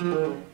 Mm-hmm.